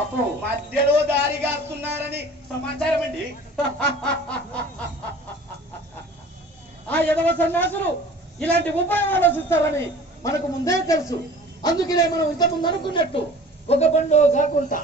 అప్పుడు మధ్యలో దారి గారుతున్నారని సమాచారం అండి. ఆ యదవ సన్యాసులు ఇలాంటి ఉపాయం ఆలోచిస్తారని మనకు ముందే తెలుసు. అందుకనే మనం ఇంతకుముందు అనుకున్నట్టు ఒక బండు కాకుండా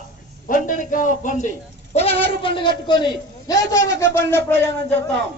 బండిని కా బండి పదహారు బండి కట్టుకొని ఏదో ఒక బండి ప్రయాణం చేద్దాం.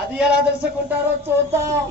అది ఎలా తెలుసుకుంటారో చూద్దాం.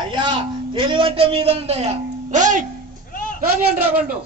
అయ్యా తెలివంటే మీద ఉండయా రైట్. బండు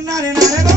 na na not na na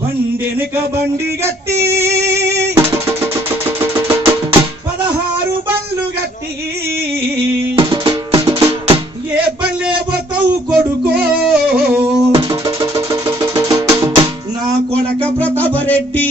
బండెనుక బండి గట్టి పదహారు బండ్లు గట్టి. ఏ బండ్లే పోతావు కొడుకో? నా కొడక ప్రతాపరెడ్డి.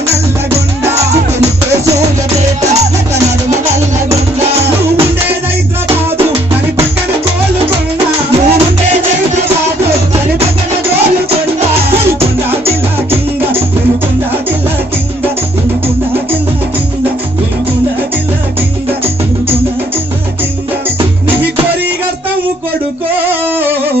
అనుకో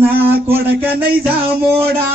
నా కొడక నైజామోడా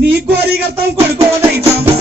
నీ కోరికర్తం కొడుకో నైజాము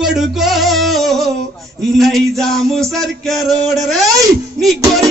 కొడుకో నైజాము సర్కరోడ రై నీ కోరి